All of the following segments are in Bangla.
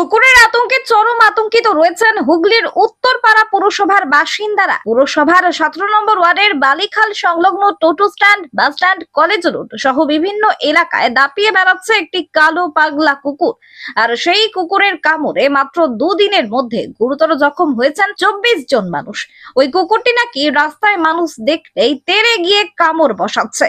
কুকুরের আতঙ্কে চরম আতঙ্কিত রয়েছেন হুগলির উত্তরপাড়া পুরসভার বাসিন্দারা। পুরসভার সতেরো নম্বর ওয়ার্ডের বালিখাল সংলগ্ন টোটো stand, bus stand, college road সহ বিভিন্ন এলাকায় দাপিয়ে বেড়াচ্ছে একটি কালো পাগলা কুকুর। আর সেই কুকুরের কামড়ে মাত্র দুদিনের মধ্যে গুরুতর জখম হয়েছেন চব্বিশ জন মানুষ। ওই কুকুরটি নাকি রাস্তায় মানুষ দেখলেই তেরে গিয়ে কামড় বসাচ্ছে।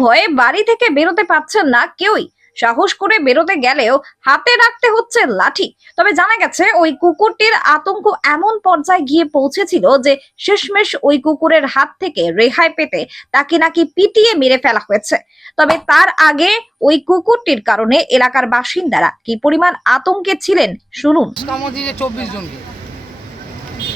ভয়ে বাড়ি থেকে বেরোতে পারছেন না কেউই। সাহস করে বেরোতে গেলেও হাতে রাখতে হচ্ছে লাঠি। তবে জানা গেছে ওই কুকুরটির আতঙ্ক এমন পর্যায়ে গিয়ে পৌঁছেছিল যে শেষমেশ ওই কুকুরের হাত থেকে রেহাই পেতে তাকে নাকি পিটিয়ে মেরে ফেলা হয়েছে। তবে তার আগে ওই কুকুরটির কারণে এলাকার বাসিন্দারা কি পরিমাণ আতঙ্কে ছিলেন শুনুন। চব্বিশ জনকে।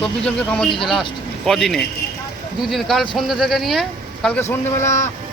চব্বিশ জনকে কামড় দিয়েছে লাস্ট কদিনে? দুদিন কাল সন্ধ্যে থেকে নিয়ে কালকে সন্ধ্যেবেলা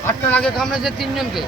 আটটার আগে কামড়েছে তিনজনকে।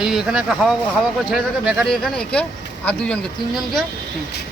এই এখানে একটা হাওয়া হাওয়া করে ছেড়ে থাকে বেকারি এখানে একে আর দুজনকে তিনজনকে।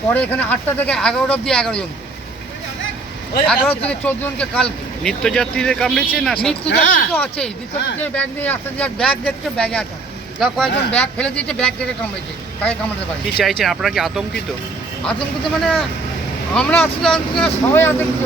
পরে এখানে আটটা থেকে এগারোটা অব্দি এগারো জন। এগারো থেকে চোদ্দ জনকে কালকে। নিত্যযাত্রীদের কামড়েছে না? তো আছেই। নিত্যযাত্রীদের ব্যাগ নিয়ে আসতে যার ব্যাগ দেখছে ব্যাগে আটা যা কয়েকজন ব্যাগ ফেলে দিয়েছে ব্যাগ থেকে কামড়েছে। তাকে কামড়াতে পারে কি চাইছেন? আপনারা কি আতঙ্কিত? আতঙ্কিত মানে আমরা আসলে আতঙ্কিত না, সবাই আতঙ্কিত।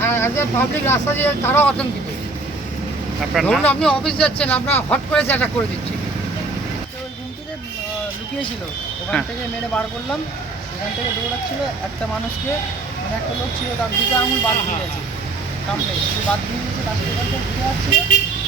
অ্যাজ এ পাবলিক রাস্তা দিয়ে তারাও আতঙ্কিত। আপনার ধরুন আপনি অফিস যাচ্ছেন আপনার হট করে অ্যাটাক করে দিচ্ছে লুকিয়েছিল ওখান হ্যাঁ। থেকে মেরে বার করলাম। এখান থেকে দৌড়াচ্ছিল একটা মানুষকে। মানে একটা লোক ছিল তার দুটো আঙুল বাদ দিয়ে গেছে। কামড়ে সে বাদ দিয়ে গেছে তার থেকে ঘুরে আসছিল।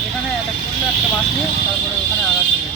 এখানে অ্যাটাক করল একটা বাস নিয়ে তারপরে ওখানে আঘাত হয়ে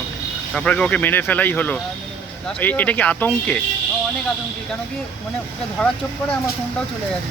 ওকে। তারপরে ওকে মেরে ফেলাই হলো? এ এটা কি আতঙ্কে? অনেক আতঙ্কে কেন কি মানে ওকে ধরার চোখ করে আমার ফোনটাও চলে গেছে।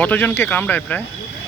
কতজনকে কামড়ায় প্রায়?